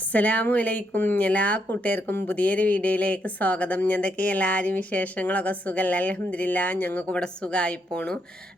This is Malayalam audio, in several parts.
അസ്സലാമു അലൈക്കും. എല്ലാ കൂട്ടുകാർക്കും പുതിയൊരു വീഡിയോയിലേക്ക് സ്വാഗതം. എന്തൊക്കെ എല്ലാവരും വിശേഷങ്ങളൊക്കെ സുഖമല്ല അലഹമില്ല ഞങ്ങൾക്ക് ഇവിടെ സുഖമായി പോണു.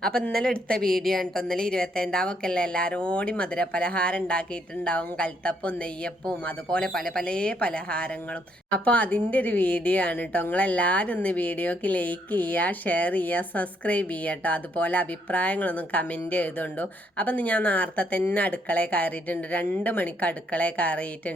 അപ്പം ഇന്നലെ എടുത്ത വീഡിയോ ആണ് ഇന്നലെ ഇരുപത്തേണ്ടാവൊക്കെ അല്ലേ? എല്ലാവരോടും മധുര പലഹാരം ഉണ്ടാക്കിയിട്ടുണ്ടാവും. കൽത്തപ്പവും നെയ്യപ്പവും അതുപോലെ പല പല പലഹാരങ്ങളും. അപ്പോൾ അതിന്റെ ഒരു വീഡിയോ ആണ് കേട്ടോ നിങ്ങളെല്ലാവരും ഒന്ന് വീഡിയോക്ക് ലൈക്ക് ചെയ്യുക ഷെയർ ചെയ്യുക സബ്സ്ക്രൈബ് ചെയ്യുക കേട്ടോ അതുപോലെ അഭിപ്രായങ്ങളൊന്നും കമന്റ് എഴുതുണ്ടോ. അപ്പം ഞാൻ നേരത്തെ തന്നെ അടുക്കളയിൽ കയറിയിട്ടുണ്ട്. രണ്ട് മണിക്ക് അടുക്കളയിൽ കയറിയിട്ടുണ്ട്.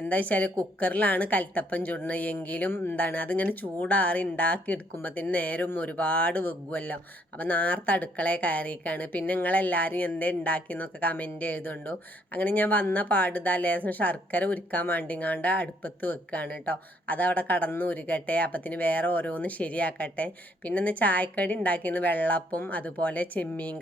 എന്താ വെച്ചാൽ കുക്കറിലാണ് കൽത്തപ്പം ചുടുന്നത്. എങ്കിലും എന്താണ് അതിങ്ങനെ ചൂടാറി ഉണ്ടാക്കി എടുക്കുമ്പോഴത്തേന് നേരം ഒരുപാട് വെക്കുമല്ലോ അപ്പം നേരത്തെ അടുക്കളയെ കയറിയിക്കാണ് പിന്നെ നിങ്ങളെല്ലാവരും എന്തേ ഉണ്ടാക്കിയെന്നൊക്കെ കമന്റ് എഴുതുണ്ടോ അങ്ങനെ ഞാൻ വന്ന പാടുതാ ലേശം ശർക്കര ഉരുക്കാൻ വേണ്ടിങ്ങാണ്ട് അടുപ്പത്ത് വെക്കുകയാണ് കേട്ടോ. അതവിടെ കടന്ന് ഉരുകട്ടെ. അപ്പത്തിന് വേറെ ഓരോന്ന് ശരിയാക്കട്ടെ. പിന്നെ ഇന്ന് ചായക്കടി ഉണ്ടാക്കിയത് വെള്ളപ്പം അതുപോലെ ചെമ്മീൻ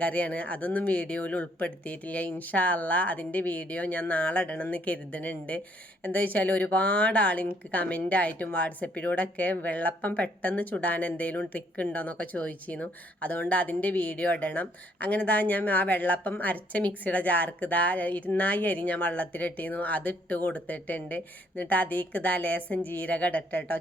കറിയാണ്. അതൊന്നും വീഡിയോയിൽ ഉൾപ്പെടുത്തിയിട്ടില്ല. ഇൻഷാ അള്ളാ അതിന്റെ വീഡിയോ ഞാൻ നാളെ ഇടണമെന്ന് കരുതുന്നുണ്ട് എന്താ വെച്ചാൽ ഒരുപാട് ആൾ എനിക്ക് കമന്റ് ആയിട്ടും വാട്സപ്പിലൂടെ ഒക്കെ വെള്ളപ്പം പെട്ടെന്ന് ചുടാൻ എന്തെങ്കിലും ട്രിക്ക് ഉണ്ടോ എന്നൊക്കെ ചോദിച്ചിരുന്നു. അതുകൊണ്ട് അതിന്റെ വീഡിയോ ഇടണം. അങ്ങനെ താ ഞാൻ ആ വെള്ളപ്പം അരച്ച മിക്സിയുടെ ജാർക്ക് ഇതാ ഇരുന്നായി അരി ഞാൻ വെള്ളത്തിലിട്ടിരുന്നു. അത് ഇട്ട് കൊടുത്തിട്ടുണ്ട്. എന്നിട്ട് അതിലേക്ക് ഇതാ ലേശം ജീരകം ഇടട്ടെ കേട്ടോ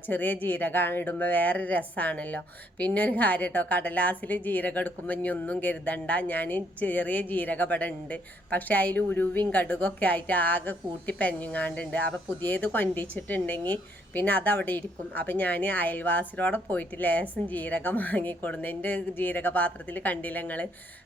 ചെറിയ ജീരകം ഇടുമ്പോൾ വേറെ രസമാണല്ലോ പിന്നെ ഒരു കാര്യം കേട്ടോ കടലാസിൽ ജീരകം എടുക്കുമ്പോൾ ഇനി ഒന്നും കരുതണ്ട. ഞാൻ ചെറിയ ജീരകം ഉണ്ട്. പക്ഷെ അതിൽ ഉരുവിയും കടുകൊക്കെ ആയിട്ട് ആകെ കൂട്ടി പെഞ്ഞങ്ങാണ്ടുണ്ട് അപ്പോൾ പുതിയത് കൊണ്ടിച്ചിട്ടുണ്ടെങ്കിൽ പിന്നെ അത് അവിടെ ഇരിക്കും. അപ്പം ഞാൻ അയൽവാസിയോടെ പോയിട്ട് ലേശം ജീരകം വാങ്ങിക്കൊടുന്നു. എന്റെ ജീരക പാത്രത്തിൽ കണ്ടില്ല ഞങ്ങൾ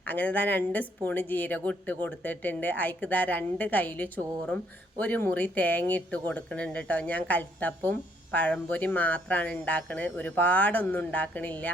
അങ്ങനെ ഇതാ രണ്ട് സ്പൂണ് ജീരകം ഇട്ട് കൊടുത്തിട്ടുണ്ട്. അതിക്ക് ഇതാ രണ്ട് കയ്യിൽ ചോറും ഒരു മുറി തേങ്ങ ഇട്ട് കൊടുക്കുന്നുണ്ട് കേട്ടോ ഞാൻ കൽത്തപ്പും പഴംപൊരി മാത്രമാണ് ഉണ്ടാക്കുന്നത് ഒരുപാടൊന്നും ഉണ്ടാക്കണില്ല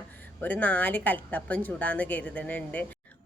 ഒരു നാല് കൽത്തപ്പം ചൂടാന്ന് കരുതണുണ്ട്.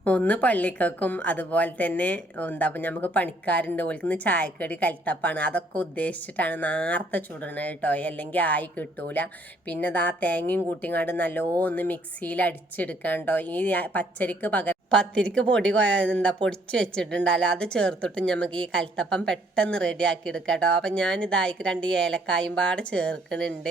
ഒന്ന് പള്ളിക്കും അതുപോലെ തന്നെ എന്താ നമുക്ക് പണിക്കാരുണ്ട് ഓൽക്കുന്ന ചായക്കടി കൽത്തപ്പാണ് അതൊക്കെ ഉദ്ദേശിച്ചിട്ടാണ് നേരത്തെ ചുടണത് കേട്ടോ. അല്ലെങ്കിൽ ആയി കിട്ടൂല. പിന്നെ അത് ആ തേങ്ങയും കൂട്ടിങ്ങാണ്ട് നല്ലോ ഒന്ന് മിക്സിയിൽ അടിച്ചെടുക്കാൻ കേട്ടോ. ഈ പച്ചരിക്ക് പകരം പത്തിരിക്ക് പൊടി എന്താ പൊടിച്ച് വെച്ചിട്ടുണ്ടല്ലോ അത് ചേർത്തിട്ട് നമുക്ക് ഈ കൽത്തപ്പം പെട്ടെന്ന് റെഡിയാക്കി എടുക്കാം കേട്ടോ അപ്പം ഞാൻ ഇതായിക്ക് രണ്ട് ഏലക്കായും പാട് ചേർക്കുന്നുണ്ട്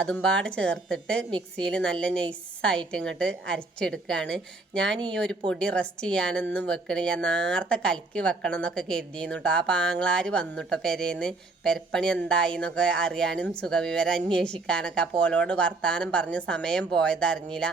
അതും പാട് ചേർത്തിട്ട് മിക്സിയിൽ നല്ല നൈസായിട്ട് ഇങ്ങോട്ട് അരച്ചെടുക്കുകയാണ് ഞാൻ ഈ ഒരു പൊടി റെസ്റ്റ് ചെയ്യാനൊന്നും വെക്കണില്ല. നേരത്തെ കലക്കി വെക്കണം എന്നൊക്കെ കരുതിയിരുന്നു കേട്ടോ ആ പാങ്ങളാർ വന്നു കേട്ടോ പെരേന്ന്. പെരപ്പണി എന്തായി എന്നൊക്കെ അറിയാനും സുഖവിവരം അന്വേഷിക്കാനൊക്കെ. അപ്പോൾ ഓളോട് വർത്താനം പറഞ്ഞ് സമയം പോയത് അറിഞ്ഞില്ല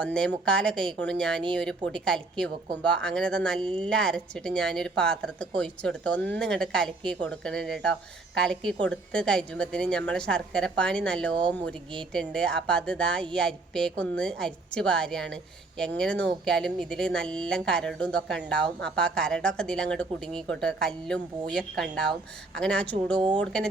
ഒന്നേ മുക്കാലൊക്കെ കൈകൊണ്ട് ഞാൻ ഈ ഒരു പൊടി കലക്കി വെക്കുമ്പോൾ അങ്ങനെ അത് നല്ല അരച്ചിട്ട് ഞാനൊരു പാത്രത്തിൽ കൊഴിച്ചു കൊടുത്ത് ഒന്നും ഇങ്ങോട്ട് കലക്കി കൊടുക്കുന്നുണ്ട് കേട്ടോ. കലക്കി കൊടുത്ത് കഴിയുമ്പോഴത്തേന് നമ്മൾ ശർക്കരപ്പാനി നല്ലോ മുരുകിയിട്ടുണ്ട് അപ്പം അത് ഇതാ ഈ അരിപ്പേക്കൊന്ന് അരിച്ച് പാരിയാണ് എങ്ങനെ നോക്കിയാലും ഇതിൽ നല്ല കരടും ഇതൊക്കെ ഉണ്ടാവും. അപ്പോൾ ആ കരടൊക്കെ ഇതിൽ അങ്ങോട്ട് കുടുങ്ങിക്കോട്ട് കല്ലും പൂയൊക്കെ ഉണ്ടാവും. അങ്ങനെ ആ ചൂടോടുക്കനെ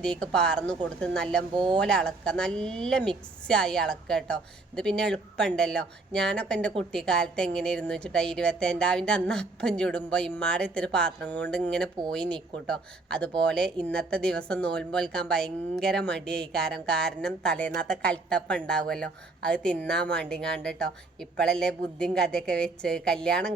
ഇതിലേക്ക് പാർന്ന് കൊടുത്ത് നല്ലപോലെ അളക്കുക നല്ല മിക്സായി അളക്കുക കേട്ടോ. ഇത് പിന്നെ എളുപ്പമുണ്ടല്ലോ ഞാനൊക്കെ എന്റെ കുട്ടിക്കാലത്ത് എങ്ങനെയായിരുന്നു വെച്ചിട്ടാ ഇരുപത്തേണ്ടാവിന്റെ അന്ന് അപ്പം ചുടുമ്പോൾ ഇമ്മാടെ ഇത്തിരി പാത്രം കൊണ്ട് ഇങ്ങനെ പോയി നിൽക്കൂട്ടോ അതുപോലെ ഇന്നത്തെ ദിവസം നോൽമ്പ് വെൽക്കാൻ ഭയങ്കര മടിയായി. കാരണം കാരണം തലേന്നത്തെ കൽത്തപ്പം ഉണ്ടാവുമല്ലോ. അത് തിന്നാൻ വേണ്ടിങ്ങാണ്ട് കേട്ടോ ഇപ്പോഴല്ലേ ബുദ്ധിയും കഥയൊക്കെ വെച്ച് കല്യാണം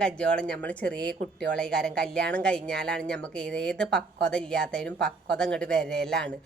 കജ്ജോളം നമ്മൾ ചെറിയ കുട്ടികളെ കാരണം കല്യാണം കഴിഞ്ഞാലാണ് നമുക്ക് ഏത് പക്വത ഇല്ലാത്തതിനും പക്വത ഇങ്ങോട്ട് വരലാണ്.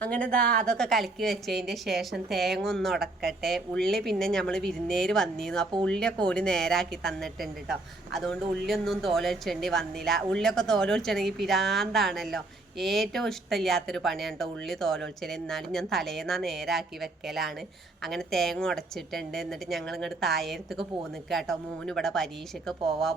അങ്ങനെ ദാ അതൊക്കെ കലക്കി വെച്ചതിന്റെ ശേഷം തേങ്ങ ഒന്ന് ഉടക്കട്ടെ. ഉള്ളി പിന്നെ നമ്മൾ വിരുന്നേര് വന്നിരുന്നു. അപ്പോൾ ഉള്ളിയൊക്കെ ഓടി നേരാക്കി തന്നിട്ടുണ്ട് കേട്ടോ അതുകൊണ്ട് ഉള്ളിയൊന്നും തോലൊഴിച്ചേണ്ടി വന്നില്ല. ഉള്ളിയൊക്കെ തോലൊഴിച്ചണെങ്കിൽ പിരാന്താണല്ലോ. ഏറ്റവും ഇഷ്ടമില്ലാത്തൊരു പണിയാണ് കേട്ടോ ഉള്ളി തോലൊഴിച്ചത് എന്നാലും ഞാൻ തലേന്നാ നേരാക്കി വെക്കലാണ്. അങ്ങനെ തേങ്ങ ഉടച്ചിട്ടുണ്ട്. എന്നിട്ട് ഞങ്ങൾ ഇങ്ങോട്ട് തായേരത്തേക്ക് പോകുന്നു നിൽക്കുക കേട്ടോ മോന് ഇവിടെ പരീക്ഷയ്ക്ക് പോവാൻ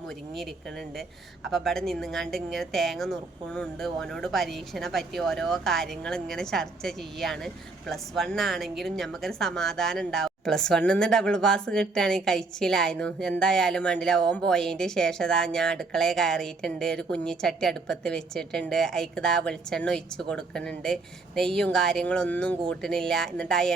മുരുങ്ങിയിരിക്കുന്നുണ്ട് അപ്പം ഇവിടെ നിന്നുങ്ങാണ്ട് ഇങ്ങനെ തേങ്ങ നുറുക്കണുണ്ട്. ഓനോട് പരീക്ഷനെ പറ്റി ഓരോ കാര്യങ്ങൾ ഇങ്ങനെ ചർച്ച ചെയ്യാണ്. പ്ലസ് വൺ ആണെങ്കിലും നമുക്കൊരു സമാധാനം ഉണ്ടാവും. പ്ലസ് വണ്ണിൽ നിന്ന് ഡബിൾ പാസ് കിട്ടുകയാണെങ്കിൽ കഴിച്ചില്ലായിരുന്നു. എന്തായാലും മണ്ടില ഓൻ പോയതിന്റെ ശേഷം ഞാൻ അടുക്കളയിൽ കയറിയിട്ടുണ്ട്. ഒരു കുഞ്ഞിച്ചട്ടി അടുപ്പത്ത് വെച്ചിട്ടുണ്ട്. അതിക്ക് ദാ വെളിച്ചെണ്ണ ഒഴിച്ചു കൊടുക്കുന്നുണ്ട്. നെയ്യും കാര്യങ്ങളൊന്നും കൂട്ടണില്ല എന്നിട്ട് ആ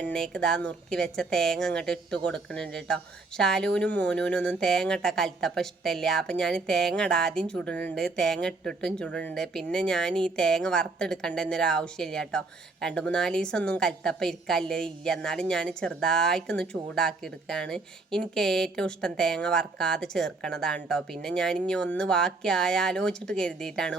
എണ്ണയ്ക്ക് ദാ നുറുക്കി വെച്ച തേങ്ങ അങ്ങോട്ട് ഇട്ട് കൊടുക്കുന്നുണ്ട് കേട്ടോ ഷാലൂനും മോനൂനും ഒന്നും തേങ്ങ ഇട്ട കലത്തപ്പം ഇഷ്ടമില്ല. അപ്പം ഞാൻ തേങ്ങ ഇടാദ്യം ചുടുന്നുണ്ട്. തേങ്ങ ഇട്ടിട്ടും ചുടുന്നുണ്ട്. പിന്നെ ഞാൻ ഈ തേങ്ങ വറുത്തെടുക്കേണ്ട എന്നൊരു ആവശ്യമില്ല കേട്ടോ രണ്ട് മൂന്നാൽ ദിവസം ഒന്നും കലത്തപ്പം ഇരിക്കാല്ലേ ഇല്ല. എന്നാലും ഞാൻ ചെറുതായിട്ട് ഒന്ന് ചൂടാക്കി എടുക്കുകയാണ് എനിക്ക് ഏറ്റവും ഇഷ്ടം തേങ്ങ വറക്കാതെ ചേർക്കണതാണ് കേട്ടോ പിന്നെ ഞാൻ ഇനി ഒന്ന് ബാക്കി ആലോചിച്ചിട്ട് കരുതിയിട്ടാണ്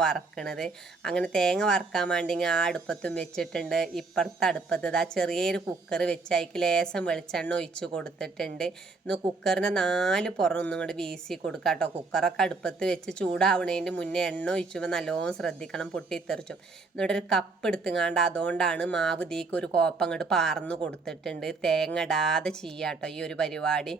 വറക്കണത്. അങ്ങനെ തേങ്ങ വറക്കാൻ വേണ്ടി ആ അടുപ്പത്തും വെച്ചിട്ടുണ്ട്. ഇപ്പുറത്തെ അടുപ്പത്ത് ഇതാ ചെറിയൊരു കുക്കർ വെച്ച് അതിക്ക് ലേശം വെളിച്ചെണ്ണ ഒഴിച്ച് കൊടുത്തിട്ടുണ്ട്. ഇന്ന് കുക്കറിന്റെ നാല് പുറം ഒന്നും കൂടി വീശി കൊടുക്കാം കേട്ടോ കുക്കറൊക്കെ അടുപ്പത്ത് വെച്ച് ചൂടാവണതിന്റെ മുന്നേ എണ്ണ ഒഴിച്ചുമ്പോൾ നല്ലോണം ശ്രദ്ധിക്കണം പൊട്ടിത്തെറിച്ചും എന്നിട്ട് ഒരു കപ്പ് എടുത്തുങ്ങാണ്ട് അതുകൊണ്ടാണ് മാവ് തീക്ക് ഒരു കോപ്പം അങ്ങോട്ട് പാർന്ന് കൊടുത്തിട്ടുണ്ട്. തേങ്ങ ചെയ്യാട്ടോ. ഈ ഒരു പരിപാടി.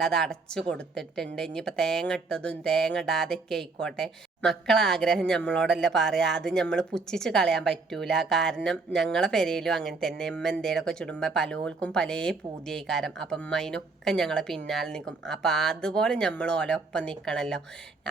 അത് അടച്ചു കൊടുത്തിട്ടുണ്ട്. ഇനിയിപ്പോൾ തേങ്ങ ഇട്ടതും തേങ്ങ ഇടാതെയൊക്കെ ആയിക്കോട്ടെ. മക്കളെ ആഗ്രഹം നമ്മളോടല്ല പറയാ. അത് നമ്മൾ പുച്ഛിച്ച് കളയാൻ പറ്റൂല. കാരണം ഞങ്ങളെ പെരയിലും അങ്ങനെ തന്നെ. ഉമ്മ എന്തേലൊക്കെ ചുടുമ്പോൾ പലോൽക്കും പല പൂതിയായിക്കാരം. അപ്പം ഉമ്മ അതിനൊക്കെ ഞങ്ങളെ പിന്നാലെ നിൽക്കും അപ്പം അതുപോലെ നമ്മൾ ഓലൊപ്പം നിൽക്കണമല്ലോ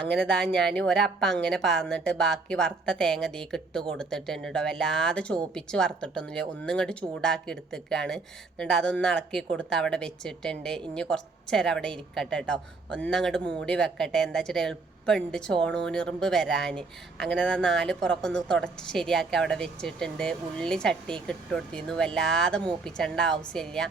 അങ്ങനെ താ ഞാൻ ഒരപ്പ അങ്ങനെ പറഞ്ഞിട്ട് ബാക്കി വറുത്ത തേങ്ങ തീക്ക് ഇട്ട് കൊടുത്തിട്ടുണ്ട് കേട്ടോ വല്ലാതെ ചോപ്പിച്ച് വറുത്തിട്ടൊന്നുമില്ല. ഒന്നും ഇങ്ങോട്ട് ചൂടാക്കി എടുത്തിക്കാണ്. എന്നിട്ട് അതൊന്ന് ഇളക്കി കൊടുത്ത് അവിടെ വെച്ചിട്ടുണ്ട്. ഇനി കുറച്ചേരം അവിടെ ഇരിക്കട്ടെ കേട്ടോ ഒന്നങ്ങോട്ട് മൂടി വെക്കട്ടെ. എന്താ വെച്ചിട്ട് എളുപ്പമുണ്ട് ചോണൂനിറുമ്പ് വരാൻ അങ്ങനെ ആ നാല് പുറക്കൊന്ന് തുടച്ച് ശരിയാക്കി അവിടെ വെച്ചിട്ടുണ്ട്. ഉള്ളി ചട്ടിക്ക് ഇട്ട് കൊടുത്തിരുന്നു. വല്ലാതെ മൂപ്പിച്ചേണ്ട ആവശ്യമില്ല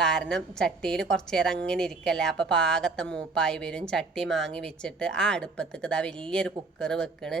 കാരണം ചട്ടിയിൽ കുറച്ച് നേരം അങ്ങനെ ഇരിക്കല്ലേ. അപ്പോൾ പാകത്തെ മൂപ്പായി വരും. ചട്ടി മാങ്ങി വെച്ചിട്ട് ആ അടുപ്പത്തേക്ക് ഇതാ വലിയൊരു കുക്കർ വെക്കണ്.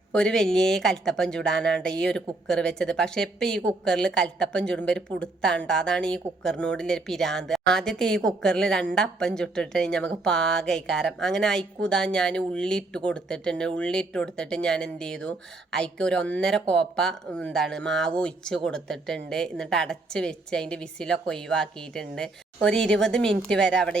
ഒരു വലിയ കൽത്തപ്പം ചുടാനാണ്ട് ഈ ഒരു കുക്കർ വെച്ചത്. പക്ഷെ ഇപ്പം ഈ കുക്കറിൽ കൽത്തപ്പം ചുടുമ്പോൾ ഒരു പുടുത്താണ്ട്? അതാണ് ഈ കുക്കറിനോടുള്ളൊരു പിരാന്ത്. ആദ്യത്തെ ഈ കുക്കറിൽ രണ്ടപ്പം ചുട്ടിട്ട് നമുക്ക് പാകൈക്കാരം അങ്ങനെ അയക്കൂതാ ഞാൻ ഉള്ളി ഇട്ട് കൊടുത്തിട്ടുണ്ട്. ഉള്ളി ഇട്ട് കൊടുത്തിട്ട് ഞാൻ എന്ത് ചെയ്തു? അയക്ക് ഒരു ഒന്നര കോപ്പ എന്താണ് മാവ് ഒഴിച്ച് കൊടുത്തിട്ടുണ്ട്. എന്നിട്ട് അടച്ച് വെച്ച് അതിന്റെ വിസിലൊക്കെ ഒഴിവാക്കിയിട്ടുണ്ട്. ഒരു ഇരുപത് മിനിറ്റ് വരെ അവിടെ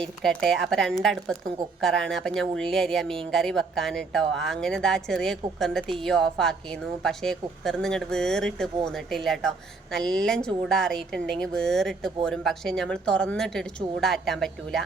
ഇരിക്കട്ടെ. അപ്പം രണ്ടടുപ്പത്തും കുക്കറാണ്. അപ്പം ഞാൻ ഉള്ളി അരിയാ മീൻകറി വെക്കാൻ കേട്ടോ അങ്ങനെ ഇതാ ചെറിയ കുക്കറിന്റെ തീ ഓഫ് ആക്കിയിരുന്നു. പക്ഷേ കുക്കറിൽ നിന്ന് ഇങ്ങോട്ട് വേറിട്ട് പോന്നിട്ടില്ല കേട്ടോ നല്ല ചൂടാറിയിട്ടുണ്ടെങ്കിൽ വേറിട്ട് പോരും. പക്ഷേ നമ്മൾ തുറന്നിട്ടിട്ട് ചൂടാറ്റാൻ പറ്റൂല.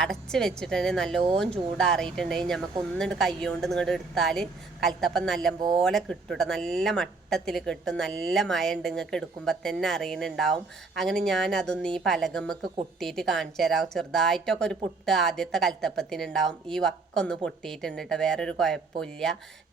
അടച്ച് വെച്ചിട്ടുണ്ടെങ്കിൽ നല്ലോണം ചൂടാറിയിട്ടുണ്ടെങ്കിൽ നമുക്ക് ഒന്നിട്ട് കൈകൊണ്ട് നിങ്ങളുടെ എടുത്താൽ കൽത്തപ്പം നല്ലപോലെ കിട്ടും നല്ല മട്ടത്തിൽ കിട്ടും. നല്ല മഴ ഉണ്ട് നിങ്ങൾക്ക് എടുക്കുമ്പോൾ തന്നെ അറിയുന്നുണ്ടാവും അങ്ങനെ ഞാൻ അതൊന്ന് ഈ പലകമ്മക്ക് കൊട്ടിയിട്ട് കാണിച്ചു തരാം. ചെറുതായിട്ടൊക്കെ ഒരു പുട്ട് ആദ്യത്തെ കൽത്തപ്പത്തിനുണ്ടാവും. ഈ വക്കൊന്ന് പൊട്ടിയിട്ടുണ്ട് കേട്ടോ വേറൊരു കുഴപ്പമില്ല.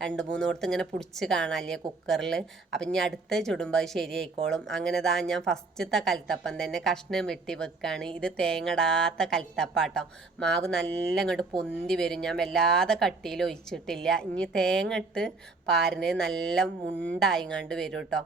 രണ്ട് മൂന്നോടത്ത് ഇങ്ങനെ പിടിച്ച് കാണാല്ലേ കുക്കറിൽ അപ്പം ഇനി അടുത്ത് ചുടുമ്പോൾ അത് ശരിയായിക്കോളും. അങ്ങനെ ഞാൻ ഫസ്റ്റത്തെ കൽത്തപ്പം തന്നെ കഷ്ണം വെട്ടി വെക്കുകയാണ് ഇത് തേങ്ങടാത്ത കൽത്തപ്പാട്ടോ. മാവ് നല്ല അങ്ങോട്ട് പൊന്തി വരും. ഞാൻ വല്ലാതെ കട്ടിയിൽ ഒഴിച്ചിട്ടില്ല. ഇനി തേങ്ങ ഇട്ട് പാരന് നല്ല മുണ്ടായി കണ്ട് വരും കേട്ടോ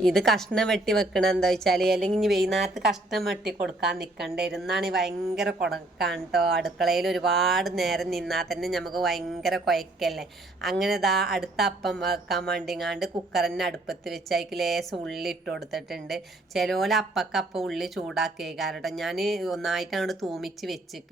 ഇത് കഷ്ണം വെട്ടി വെക്കണം എന്താ വെച്ചാൽ അല്ലെങ്കിൽ ഇനി വൈകുന്നേരത്ത് കഷ്ണം വെട്ടി കൊടുക്കാൻ നിൽക്കണ്ടേ ഇരുന്നാണ് ഭയങ്കര കുടക്കാൻ കേട്ടോ അടുക്കളയിൽ ഒരുപാട് നേരം നിന്നാൽ തന്നെ നമുക്ക് ഭയങ്കര കുഴക്കല്ലേ അങ്ങനെ ദാ അടുത്ത അപ്പം വെക്കാൻ വേണ്ടിങ്ങാണ്ട് കുക്കറിന്റെ അടുപ്പത്ത് വെച്ച് അതിക്ക് ഉള്ളി ഇട്ട് കൊടുത്തിട്ടുണ്ട്. ചിലോല അപ്പക്കപ്പം ഉള്ളി ചൂടാക്കി കേട്ടോ ഞാൻ ഒന്നായിട്ടാണ് തൂമിച്ച്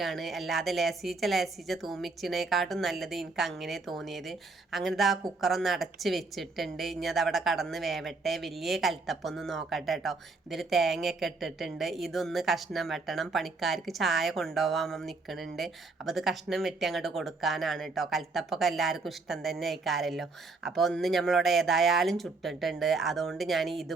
വെച്ചിക്കാണ് അല്ലാതെ ലേസീച്ച ലേസീച്ച തൂമിച്ചിനേക്കാട്ടും നല്ലത് എനിക്ക് അങ്ങനെ തോന്നിയത്. അങ്ങനത്തെ ആ കുക്കറൊന്ന് അടച്ച് വെച്ചിട്ടുണ്ട്. ഇനി അതവിടെ കടന്ന് വേവട്ടെ. വലിയ കൽത്തപ്പം ഒന്ന് നോക്കട്ടെ കേട്ടോ ഇതിൽ തേങ്ങയൊക്കെ ഇട്ടിട്ടുണ്ട്. ഇതൊന്ന് കഷ്ണം വെട്ടണം. പണിക്കാർക്ക് ചായ കൊണ്ടുപോകാൻ നിൽക്കുന്നുണ്ട് അപ്പോൾ അത് കഷ്ണം വെട്ടി അങ്ങോട്ട് കൊടുക്കാനാണ് കേട്ടോ കൽത്തപ്പൊക്കെ എല്ലാവർക്കും ഇഷ്ടം തന്നെ ആയിക്കാരല്ലോ. അപ്പോൾ ഒന്ന് നമ്മളവിടെ ഏതായാലും ചുട്ടിട്ടുണ്ട്. അതുകൊണ്ട് ഞാൻ ഇത്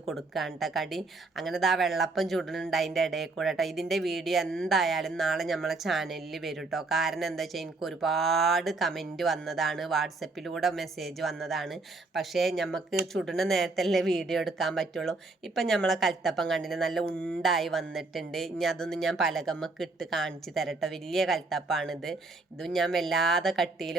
കൊടുക്കാൻ കേട്ടോ കടി. അങ്ങനെ ആ വെള്ളപ്പം ചുടുന്നുണ്ട് അതിന്റെ ഇടയിൽ കൂടെ കേട്ടോ ഇതിന്റെ വീഡിയോ എന്തായാലും നാളെ നമ്മളെ ചാനലിൽ വരും കേട്ടോ കാരണം എന്താ വെച്ചാൽ എനിക്ക് ഒരുപാട് കമന്റ് വന്നതാണ്. വാട്സപ്പിലൂടെ മെസ്സേജ് വന്നതാണ്. പക്ഷേ നമുക്ക് ചുടുന്ന നേരത്തല്ലേ വീഡിയോ എടുക്കാൻ പറ്റുള്ളൂ. ഇപ്പം നമ്മളെ കൽത്തപ്പം കണ്ടിട്ട് നല്ല ഉണ്ടായി വന്നിട്ടുണ്ട്. ഇനി അതൊന്നും ഞാൻ പലകമ്മക്ക് ഇട്ട് കാണിച്ച് തരട്ടോ. വലിയ കൽത്തപ്പാണിത്. ഇതും ഞാൻ വല്ലാതെ കട്ടിയിൽ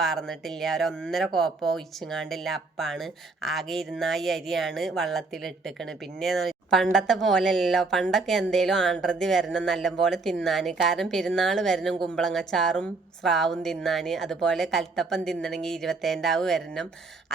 പാർന്നിട്ടില്ല. ഒരൊന്നര കോപ്പ ഒഴിച്ചുങ്ങാണ്ടില്ല അപ്പാണ്. ആകെ ഇരുന്നായി അരിയാണ് വള്ളത്തിലിട്ടിക്കണ് പിന്നെ പണ്ടത്തെ പോലെയല്ലോ പണ്ടൊക്കെ എന്തേലും ആണ്ടതി വരണം നല്ലപോലെ തിന്നാൻ കാരണം പെരുന്നാൾ വരണം കുമ്പളങ്ങച്ചാറും സ്രാവും തിന്നാൻ അതുപോലെ കൽത്തപ്പം തിന്നണമെങ്കിൽ ഇരുപത്തേണ്ടാവ് വരണം.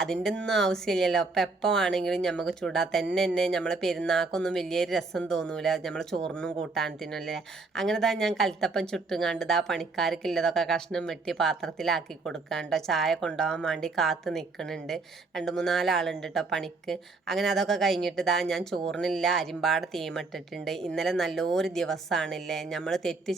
അതിന്റെ ഒന്നും ആവശ്യമില്ലല്ലോ. അപ്പം എപ്പോൾ ആണെങ്കിലും നമുക്ക് ചൂടാ. തന്നെ തന്നെ നമ്മളെ പെരുന്നാക്കൊന്നും വലിയൊരു രസം തോന്നൂല. നമ്മളെ ചോറിനും കൂട്ടാനത്തിനല്ലേ അങ്ങനെ താ ഞാൻ കൽത്തപ്പം ചുട്ടുങ്ങാണ്ട് ഇതാ പണിക്കാർക്കുള്ളതൊക്കെ കഷ്ണം വെട്ടി പാത്രത്തിലാക്കി കൊടുക്കാണ്ടോ ചായ കൊണ്ടുപോകാൻ വേണ്ടി കാത്ത് നിൽക്കുന്നുണ്ട്. രണ്ട് മൂന്നാലാളുണ്ട് കേട്ടോ പണിക്ക്. അങ്ങനെ അതൊക്കെ കഴിഞ്ഞിട്ട് ഇതാ ഞാൻ ചോറിനില്ല അരിമ്പാട് തീമിട്ടിട്ടുണ്ട് ഇന്നലെ നല്ലൊരു ദിവസമാണല്ലേ? നമ്മൾ തെറ്റ്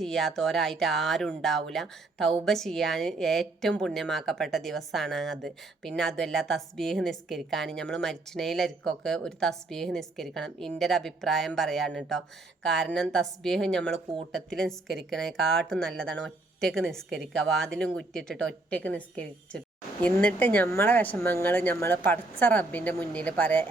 ചെയ്യാത്തവരായിട്ട് ആരും ഉണ്ടാവില്ല തൗബ ചെയ്യാൻ ഏറ്റവും പുണ്യമാക്കപ്പെട്ട ദിവസമാണ് അത്. പിന്നെ അതുമല്ല തസ്ബീഹ് നിസ്കരിക്കാൻ നമ്മൾ മരിച്ചിനയിലൊക്കെ ഒരു തസ്ബീഹ് നിസ്കരിക്കണം. എന്റെ ഒരു അഭിപ്രായം പറയാണ് കേട്ടോ കാരണം തസ്ബീഹ് നമ്മൾ കൂട്ടത്തിൽ നിസ്കരിക്കണേക്കാട്ടും നല്ലതാണ്. ഒറ്റയ്ക്ക് നിസ്കരിക്കുക വാതിലും കുറ്റിയിട്ടിട്ട് ഒറ്റയ്ക്ക് നിസ്കരിച്ചിട്ട് എന്നിട്ട് നമ്മളെ വിഷമങ്ങൾ നമ്മൾ പടച്ച റബ്ബിന്റെ മുന്നിൽ പറയാം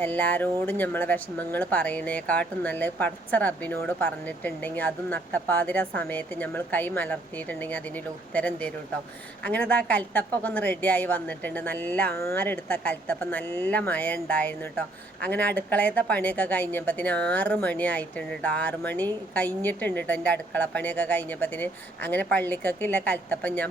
എല്ലാവരോടും നമ്മളെ വിഷമങ്ങൾ പറയണേക്കാട്ടും നല്ല പടച്ച റബ്ബിനോട് പറഞ്ഞിട്ടുണ്ടെങ്കിൽ അതും നട്ടപ്പാതിര സമയത്ത് നമ്മൾ കൈ മലർത്തിയിട്ടുണ്ടെങ്കിൽ അതിനുള്ള ഉത്തരം തരും കേട്ടോ അങ്ങനെ അത് ആ കൽത്തപ്പൊക്കെ ഒന്ന് റെഡിയായി വന്നിട്ടുണ്ട്. നല്ല ആരെടുത്ത കൽത്തപ്പം? നല്ല മഴ ഉണ്ടായിരുന്നു കേട്ടോ അങ്ങനെ അടുക്കളയത്തെ പണിയൊക്കെ കഴിഞ്ഞപ്പത്തിന് ആറ് മണി ആയിട്ടുണ്ട് കേട്ടോ ആറ് മണി കഴിഞ്ഞിട്ടുണ്ട് കേട്ടോ എന്റെ അടുക്കള പണിയൊക്കെ കഴിഞ്ഞപ്പത്തിന്. അങ്ങനെ പള്ളിക്കൊക്കെ ഇല്ല കൽത്തപ്പം ഞാൻ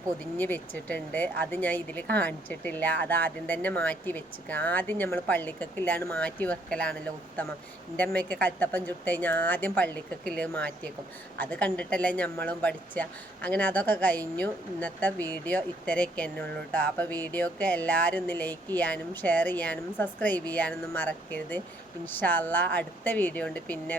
പൊതിഞ്ഞ് വെച്ചിട്ടുണ്ട്. അത് ഞാൻ ഇതിൽ കാണിച്ചിട്ടില്ല. അത് ആദ്യം തന്നെ മാറ്റി വെച്ചിക്കുക ആദ്യം നമ്മൾ പള്ളിക്കക്കില്ലാണ് മാറ്റി വെക്കലാണല്ലോ ഉത്തമം. എന്റെ അമ്മയ്ക്ക് കൽത്തപ്പം ചുട്ട് കഴിഞ്ഞാൽ ആദ്യം പള്ളിക്കക്കിൽ മാറ്റി വെക്കും അത് കണ്ടിട്ടല്ലേ നമ്മളും പഠിച്ച. അങ്ങനെ അതൊക്കെ കഴിഞ്ഞു. ഇന്നത്തെ വീഡിയോ ഇത്രയൊക്കെ തന്നെ ഉള്ളൂ കേട്ടോ അപ്പോൾ വീഡിയോക്ക് എല്ലാവരും ഒന്ന് ലൈക്ക് ചെയ്യാനും ഷെയർ ചെയ്യാനും സബ്സ്ക്രൈബ് ചെയ്യാനൊന്നും മറക്കരുത്. ഇൻഷാല്ല അടുത്ത വീഡിയോ ഉണ്ട്. പിന്നെ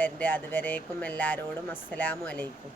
വരണ്ടേ. അതുവരേക്കും എല്ലാവരോടും അസ്സലാമു അലൈക്കും.